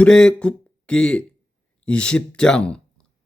출애굽기 20장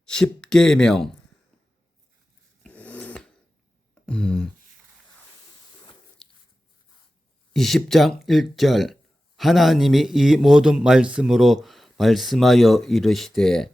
10계명 음, 20장 1절 하나님이 이 모든 말씀으로 말씀하여 이르시되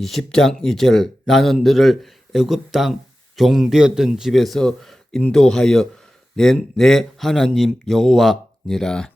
20장 2절 나는 너를 애굽 땅 종되었던 집에서 인도하여 낸내 하나님 여호와니라.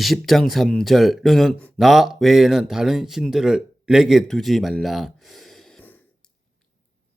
20장 3절 너는 나 외에는 다른 신들을 내게 두지 말라.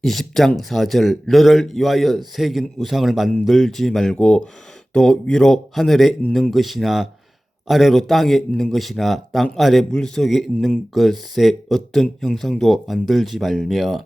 20장 4절 너를 위하여 새긴 우상을 만들지 말고 또 위로 하늘에 있는 것이나 아래로 땅에 있는 것이나 땅 아래 물속에 있는 것의 어떤 형상도 만들지 말며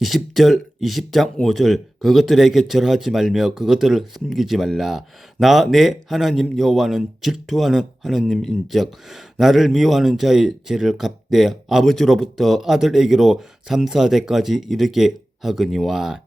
20절 20장 5절 그것들에게 절하지 말며 그것들을 숨기지 말라. 나 내 하나님 여호와는 질투하는 하나님인즉 나를 미워하는 자의 죄를 갚되 아버지로부터 아들에게로 3, 4대까지 이르게 하거니와.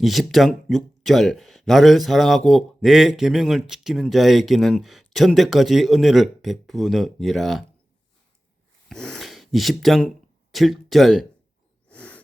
20장 6절 나를 사랑하고 내 계명을 지키는 자에게는 천대까지 은혜를 베푸느니라. 20장 7절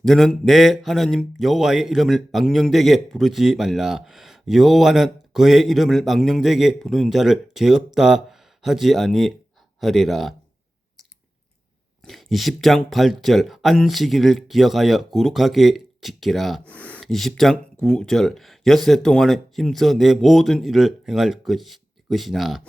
너는 내 하나님 여호와의 이름을 망령되게 부르지 말라. 여호와는 그의 이름을 망령되게 부르는 자를 죄 없다 하지 아니하리라. 20장 8절 안식일을 기억하여 거룩하게 지키라. 20장 9절 엿새 동안에 힘써 내 모든 일을 행할 것이나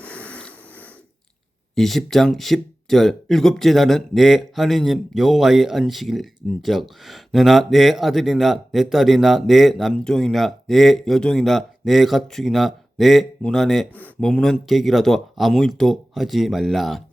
20장 10 절 일곱째 날은 내 하느님 여호와의 안식일인즉 너나 내 아들이나 내 딸이나 내 남종이나 내 여종이나 내 가축이나 내 문 안에 머무는 객이라도 아무 일도 하지 말라.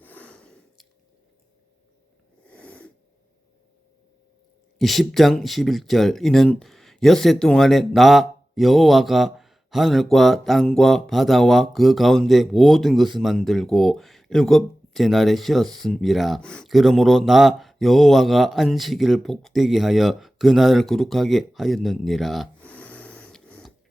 20장 11절 이는 엿새 동안에 나 여호와가 하늘과 땅과 바다와 그 가운데 모든 것을 만들고 일곱 째 날에 쉬었습니다. 그러므로 나 여호와가 안식일을 복되게 하여 그 날을 거룩하게 하였느니라.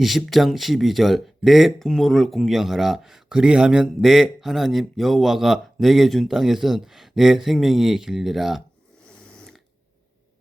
20장 12절 내 부모를 공경하라 그리하면 내 하나님 여호와가 내게 준 땅에서 내 생명이 길리라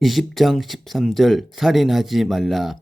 20장 13절 살인하지 말라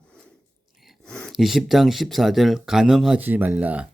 20장 14절 간음하지 말라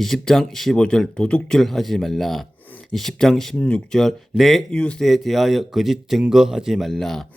20장 15절 도둑질 하지 말라. 20장 16절 내 이웃에 대하여 거짓 증거하지 말라.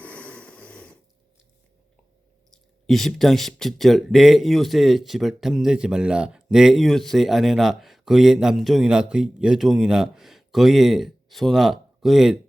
20장 17절 내 이웃의 집을 탐내지 말라. 내 이웃의 아내나 그의 남종이나 그 여종이나 그의 소나 그의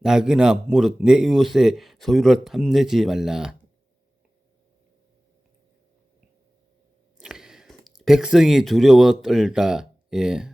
낙이나 무릇 내 이웃의 소유를 탐내지 말라. 백성이 두려워 떨다. 예.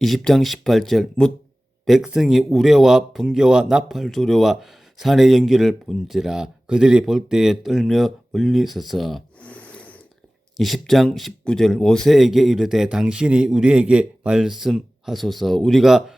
20장 18절. 묻 백성이 우레와 번개와 나팔 두려와 산의 연기를 본지라 그들이 볼 때에 떨며 멀리 서서. 20장 19절. 모세에게 이르되 당신이 우리에게 말씀하소서. 우리가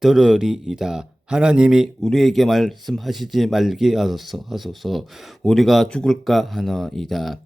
들으리이다. 하나님이 우리에게 말씀하시지 말게 하소서. 우리가 죽을까 하나이다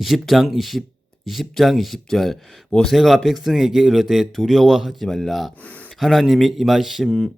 20장 20 20장 20절. 모세가 백성에게 이르되 두려워하지 말라. 하나님이 임하심은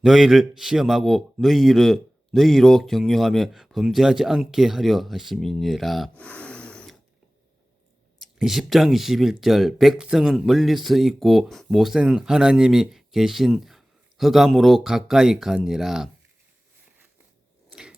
너희를 시험하고 너희를 너희로 격려하며 범죄하지 않게 하려 하심이니라. 20장 21절. 백성은 멀리서 있고 모세는 하나님이 계신 허감으로 가까이 가니라.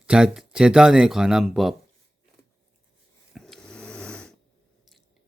자, 재단에 관한 법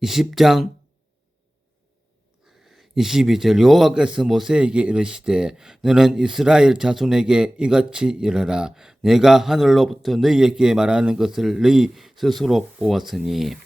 20장 22절 여호와께서 모세에게 이르시되 너는 이스라엘 자손에게 이같이 이르라. 내가 하늘로부터 너희에게 말하는 것을 너희 스스로 보았으니.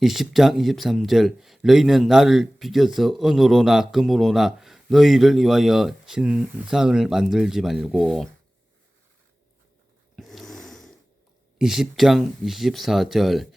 20장 23절 너희는 나를 비겨서 은으로나 금으로나 너희를 위하여 신상을 만들지 말고. 20장 24절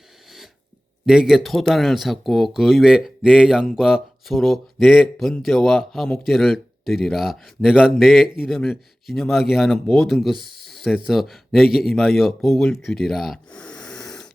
내게 토단을 샀고 그 위에 내 양과 소로 내 번제와 하목제를 것들이라. 내가 내 이름을 기념하게 하는 모든 것에서 내게 임하여 복을 주리라.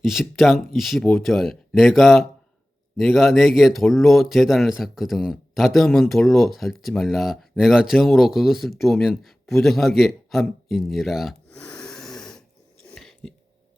20장 25절. 내가 내가 내게 돌로 재단을 샀거든 다듬은 돌로 살지 말라. 내가 정으로 그것을 쪼면 부정하게 함이니라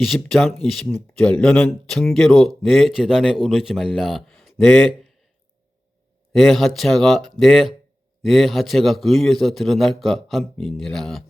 20장 26절 너는 청계로 내 재단에 오르지 말라 내 내 하체가 내 내 하체가 그 위에서 드러날까 함이니라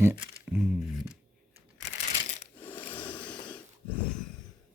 예, 음.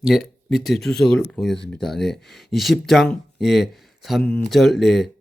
예, 밑에 주석을 보겠습니다. 네. 20장 예, 3절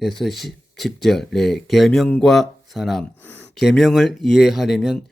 내에서 10 절 네. 계명과 사람 계명을 이해하려면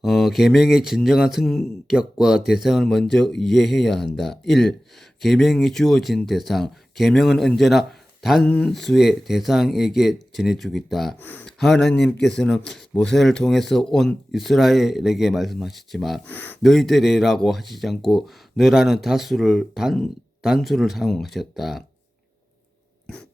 어, 계명의 진정한 성격과 대상을 먼저 이해해야 한다. 1. 계명이 주어진 대상. 계명은 언제나 단수의 대상에게 전해주겠다. 하나님께서는 모세를 통해서 온 이스라엘에게 말씀하셨지만 너희들이라고 하시지 않고 너라는 다수를 단 단수를 사용하셨다.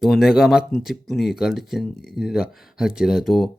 또 내가 맡은 직분이 가르치니라 할지라도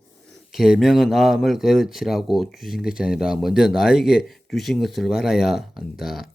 계명은 남을 가르치라고 주신 것이 아니라 먼저 나에게 주신 것을 말아야 한다.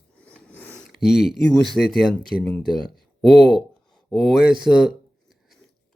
이 이웃에 대한 계명들 5 5에서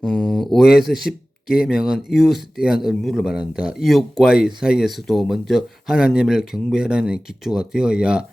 어, 5에서 10 계명은 이웃에 대한 의무를 말한다. 이웃과의 사이에서도 먼저 하나님을 경배하라는 기초가 되어야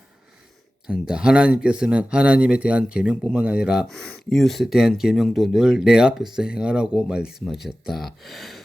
한다. 하나님께서는 하나님에 대한 계명뿐만 아니라 이웃에 대한 계명도 늘 내 앞에서 행하라고 말씀하셨다.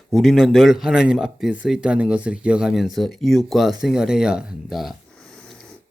우리는 늘 하나님 앞에 서 있다는 것을 기억하면서 이웃과 생활해야 한다.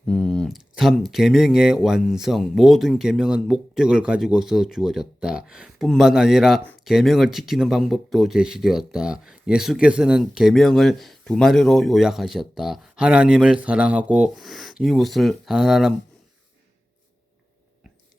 음, 3. 계명의 완성. 모든 계명은 목적을 가지고서 주어졌다. 뿐만 아니라 계명을 지키는 방법도 제시되었다. 예수께서는 계명을 두 마리로 요약하셨다. 하나님을 사랑하고 이웃을 사랑하는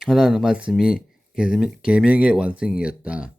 하라는 말씀이 계명의 완성이었다.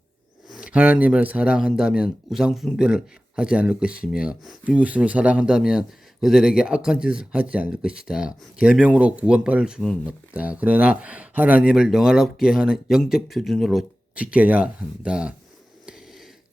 하나님을 사랑한다면 우상 숭배를 하지 않을 것이며 이웃을 사랑한다면 그들에게 악한 짓을 하지 않을 것이다. 계명으로 구원받을 수는 없다. 그러나 하나님을 영화롭게 하는 영적 표준으로 지켜야 한다.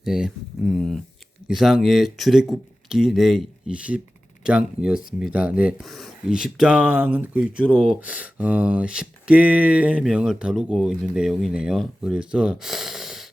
네, 음, 이상의 출애굽기 내 20 장이었습니다. 네, 20장은 거의 주로 어, 10계명을 다루고 있는 내용이네요. 그래서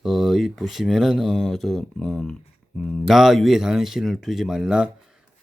어, 이 보시면은 어, 저, 음, 음, 나 위에 다른 신을 두지 말라.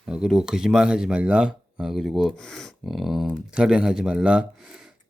어, 그리고 거짓말 하지 말라. 어, 그리고 어, 살인하지 말라.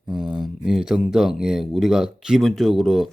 어, 예, 등등 예, 우리가 기본적으로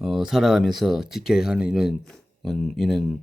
어, 살아가면서 지켜야 하는 이런 음, 이런 어,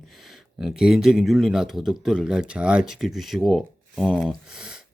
개인적인 윤리나 도덕들을 날 잘 지켜주시고 어,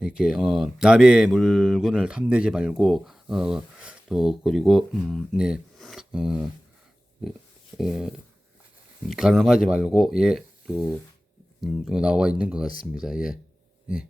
이렇게 어, 남의 물건을 탐내지 말고 어, 또 그리고 음, 네, 어, 어, 가늠하지 말고 예또 음, 나와 있는 것 같습니다. 예, 예,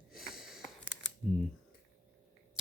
음,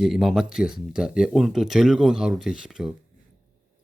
예 이만 마치겠습니다. 예, 오늘 또 즐거운 하루 되십시오.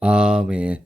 아멘.